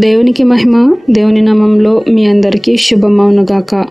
దేవునికి మహిమ దేవుని నామంలో మీ అందరికీ శుభమౌనుగాక.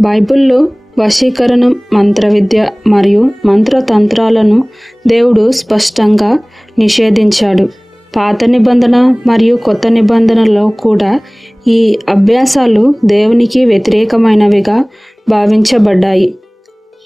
బైబిల్లో వశీకరణం మంత్ర విద్య మరియు మంత్రతంత్రాలను దేవుడు స్పష్టంగా నిషేధించాడు. పాత నిబంధన మరియు కొత్త నిబంధనలో కూడా ఈ అభ్యాసాలు దేవునికి వ్యతిరేకమైనవిగా భావించబడ్డాయి.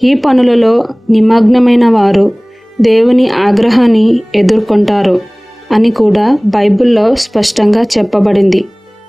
ఈ పనులలో నిమగ్నమైన వారు దేవుని ఆగ్రహాన్ని ఎదుర్కొంటారు. అని కూడా బైబిల్లో స్పష్టంగా చెప్పబడింది.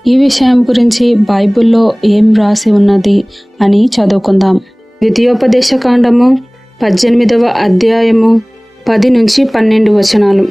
ఈ విషయం గురించి బైబిల్లో ఏం రాసి ఉన్నది అని చదువుకుందాం. ద్వితీయోపదేశ కాండము పద్దెనిమిదవ అధ్యాయము పది నుంచి పన్నెండు వచనాలు.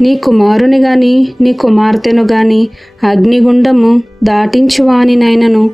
నీ కుమారుని గాని నీ కుమార్తెను గాని అగ్నిగుండము దాటించువానినైనను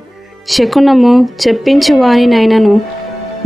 శకునము చెప్పించువానినైనను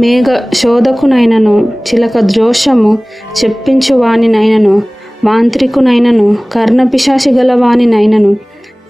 మేఘ శోధకునైనను చిలక ద్రోషము చెప్పించువానినైనను మాంత్రికునైనను కర్ణపిశాసి గలవానినైనను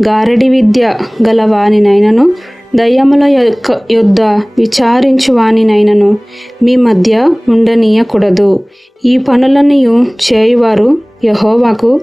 గారడి విద్య గలవానినైనను దయ్యముల యొక్క యొద్ద విచారించువానినైనను మీ మధ్య ఉండనీయకూడదు. ఈ పనులన్నీ చేయువారు యహోవాకు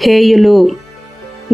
హేయులు.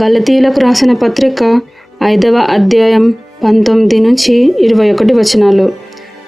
గలతీలకు రాసిన పత్రిక ఐదవ అధ్యాయం పంతొమ్మిది నుంచి ఇరవై ఒకటి వచనాలు.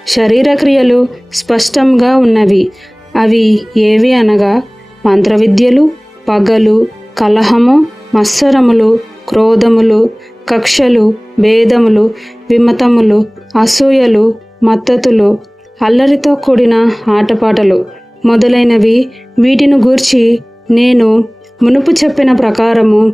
శరీర క్రియలు స్పష్టంగా ఉన్నవి. అవి ఏవి అనగా మంత్రవిద్యలు పగలు కలహము మత్సరములు క్రోధములు కక్షలు భేదములు విమతములు అసూయలు మద్దతులు అల్లరితో కూడిన ఆటపాటలు మొదలైనవి వీటిని గూర్చి నేను మునుపు చెప్పిన ప్రకారము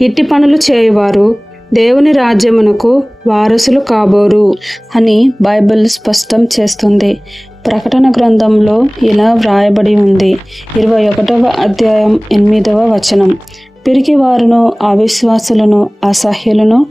ఇట్టి పనులు చేయువారు దేవుని రాజ్యమునకు వారసులు కాబోరు అని బైబిల్ స్పష్టం చేస్తుంది. ప్రకటన గ్రంథంలో ఇలా వ్రాయబడి ఉంది. ఇరవై ఒకటవ అధ్యాయం ఎనిమిదవ వచనం. పిరికి వారును అవిశ్వాసులను అసహ్యులను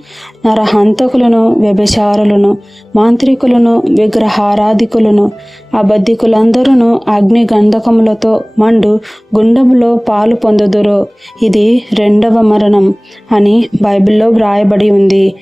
నరహంతకులను వ్యభిచారులను మాంత్రికులను విగ్రహారాధికులను అబద్ధికులందరూ అగ్ని గంధకములతో మండు గుండములో పాలు పొందుదురు. ఇది రెండవ మరణం అని బైబిల్లో వ్రాయబడి ఉంది.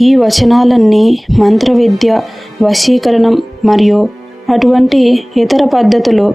ఈ వచనాలన్నీ మంత్ర విద్య వశీకరణం మరియు అటువంటి ఇతర పద్ధతులు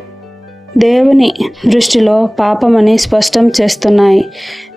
దేవుని దృష్టిలో పాపమని స్పష్టం చేస్తున్నాయి.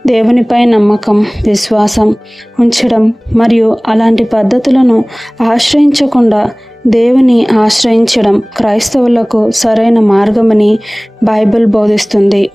దేవునిపై నమ్మకం విశ్వాసం ఉంచడం మరియు అలాంటి పద్ధతులను ఆశ్రయించకుండా దేవుని ఆశ్రయించడం క్రైస్తవులకు సరైన మార్గమని బైబిల్ బోధిస్తుంది.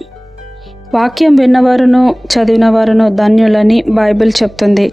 వాక్యం విన్నవారును చదివిన వారును ధన్యులని బైబిల్ చెప్తుంది.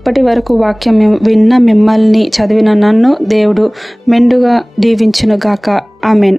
ఇప్పటి వరకు వాక్యం విన్న మిమ్మల్ని చదివిన నన్ను దేవుడు మెండుగా దీవించునుగాక. ఆమెన్.